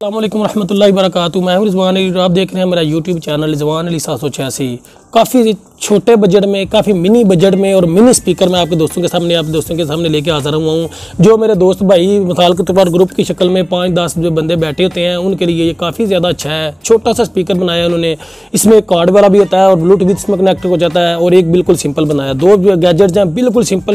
अल्लाम वरहमल वरक मैं रिजवान आप देख रहे हैं मेरा यूट्यूब चैनल रिजवान अली सात सौ छियासी। काफ़ी छोटे बजट में, काफ़ी मिनी बजट में और मिनी स्पीकर मैं आपके दोस्तों के सामने आप दोस्तों के सामने लेके हाजिर हुआ हूँ। जो मेरे दोस्त भाई मिसाल के तौर पर ग्रुप की शक्ल में पाँच दस जो बंदे बैठे होते हैं, उनके लिए ये काफ़ी ज़्यादा अच्छा है। छोटा सा स्पीकर बनाया है उन्होंने। इसमें कार्ड वाला भी होता है और ब्लूटूथ इसमें कनेक्ट हो जाता है और एक बिल्कुल सिंपल बनाया। दो गैजेट्स हैं, बिल्कुल सिंपल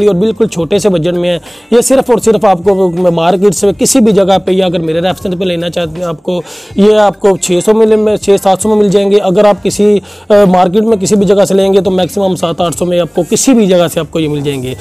ही और बिल्कुल छोटे से बजट में है। ये सिर्फ़ और सिर्फ़ आपको मार्केट से किसी भी जगह पर या अगर मेरे रेफरेंस पर लेना चाहते हैं आपको, ये आपको छः सौ में छः सात सौ में मिल जाएँगे। अगर आप किसी मार्केट में किसी भी जगह से लेंगे तो मैक्सिमम सात आठ सौ में आपको किसी भी जगह से आपको ये मिल जाएँगे।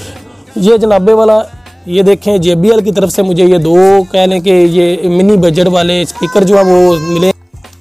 ये जनाबे वाला, ये देखें, जेबीएल की तरफ़ से मुझे ये दो कह लें कि ये मिनी बजट वाले स्पीकर जो है वो मिले।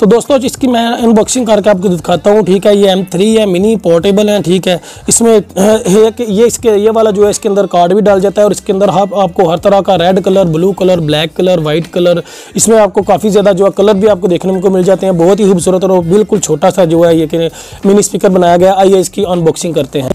तो दोस्तों इसकी मैं अनबॉक्सिंग करके आपको दिखाता हूँ। ठीक है ये एम थ्री है मिनी पोर्टेबल है ठीक है। इसमें है कि ये इसके ये वाला जो है इसके अंदर कार्ड भी डाल जाता है और इसके अंदर आप, आपको हर तरह का red colour blue colour black colour white colour इसमें आपको काफ़ी ज़्यादा जो है कलर भी आपको देखने को मिल जाते हैं। बहुत ही खूबसूरत और बिल्कुल छोटा सा जो है ये मिनी स्पीकर बनाया गया आइए इसकी अनबॉक्सिंग करते हैं।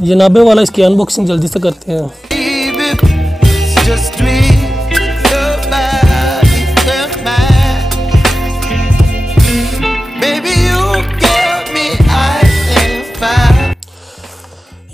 जनाबे वाला इसकी अनबॉक्सिंग जल्दी से करते हैं।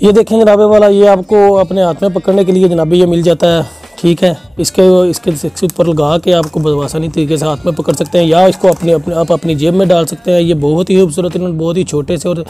ये देखें जनाबे वाला, ये आपको अपने हाथ में पकड़ने के लिए जनाबे, ये मिल जाता है। ठीक है? इसके इसके इसके ऊपर लगा के आपको आसानी तरीके से हाथ में पकड़ सकते हैं, या इसको अपने अपने, आप अपनी जेब में डाल सकते हैं। ये बहुत ही खूबसूरत इन्होंने, बहुत ही छोटे से और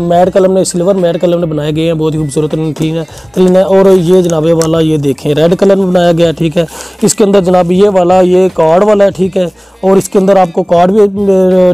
मैड कलम ने, सिल्वर मैड कलम ने बनाए गए हैं, बहुत ही खूबसूरत ठीक है? तीन है और ये जनाबे वाला, ये देखें, रेड कलर में बनाया गया ठीक है? इसके अंदर जनाब ये वाला, ये कार्ड वाला है, ठीक है? और इसके अंदर आपको कार्ड भी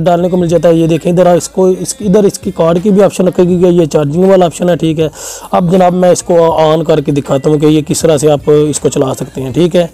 डालने को मिल जाता है। ये देखें इधर इसको इस इधर इसकी कार्ड की भी ऑप्शन रखेगी गई ये चार्जिंग वाला ऑप्शन है ठीक है। अब जनाब मैं इसको ऑन करके दिखाता हूँ कि ये किस तरह से आप इसको चला सकते हैं ठीक है।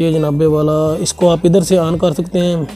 ये जनाबे वाला इसको आप इधर से ऑन कर सकते हैं।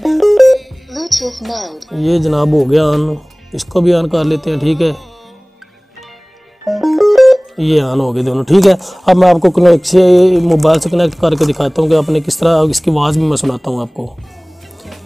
ये जनाब हो गया ऑन इसको भी ऑन कर लेते हैं ठीक है। ये ऑन हो गए दोनों ठीक है। अब मैं आपको कनेक्ट से मोबाइल से कनेक्ट करके दिखाता हूँ कि आपने किस तरह इसकी आवाज़ भी मैं सुनाता हूँ आपको।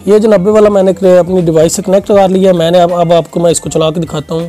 ये जो नब्बे वाला मैंने अपनी डिवाइस से कनेक्ट कर लिया, मैंने अब अब आपको मैं इसको चला के दिखाता हूँ।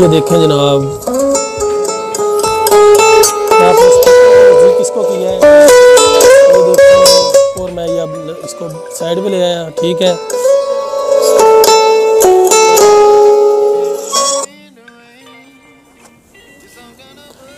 ये देखें जनाब। किसको किया है? और मैं ये अब इसको साइड पे ले आया, ठीक है।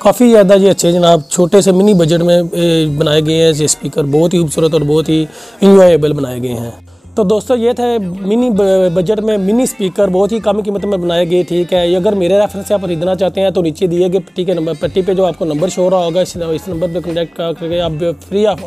काफ़ी ज़्यादा जी अच्छे जनाब। छोटे से मिनी बजट में बनाए गए हैं ये स्पीकर बहुत ही खूबसूरत और बहुत ही इन्जॉयबल बनाए गए हैं। तो दोस्तों ये थे मिनी बजट में मिनी स्पीकर बहुत ही कम कीमत में बनाए गए ठीक है। अगर मेरे रेफरेंस से आप खरीदना चाहते हैं तो नीचे दिए गए पट्टी के नंबर पट्टी पे जो आपको नंबर शो रहा होगा इस, इस नंबर पे कॉन्टैक्ट करके आप free of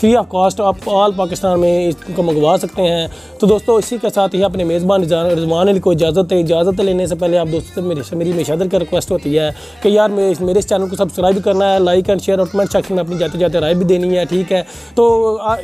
free of cost आप ऑल पाकिस्तान में इसको मंगवा सकते हैं। तो दोस्तों इसी के साथ ही अपने मेज़बान रिजवान अली को इजाज़त है इजाज़त लेने से पहले आप दोस्तों मेरे मेरी मेशादर की रिक्वेस्ट होती है कि यार मेरे इस चैनल को सब्सक्राइब करना है लाइक एंड शेयर और कमेंट सेक्शन में अपनी जाते जाते राय भी देनी है ठीक है। तो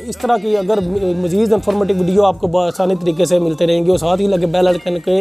इस तरह की अगर मज़ीद इन्फॉर्मेटिव वीडियो आपको आसानी तरीके से मिलते रहेंगे और साथ ही लगे बेल आइकन के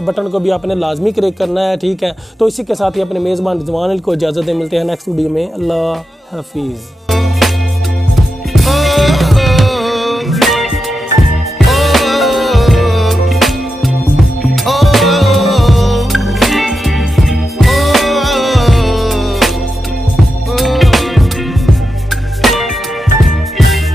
बटन को भी आपने लाजमी क्लिक करना है, ठीक है? तो इसी के साथ ही अपने मेज़बान रिजवान को इजाज़त मिलते हैं नेक्स्ट वीडियो में। अल्लाह हाफिज़।